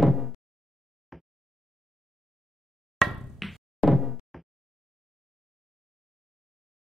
you.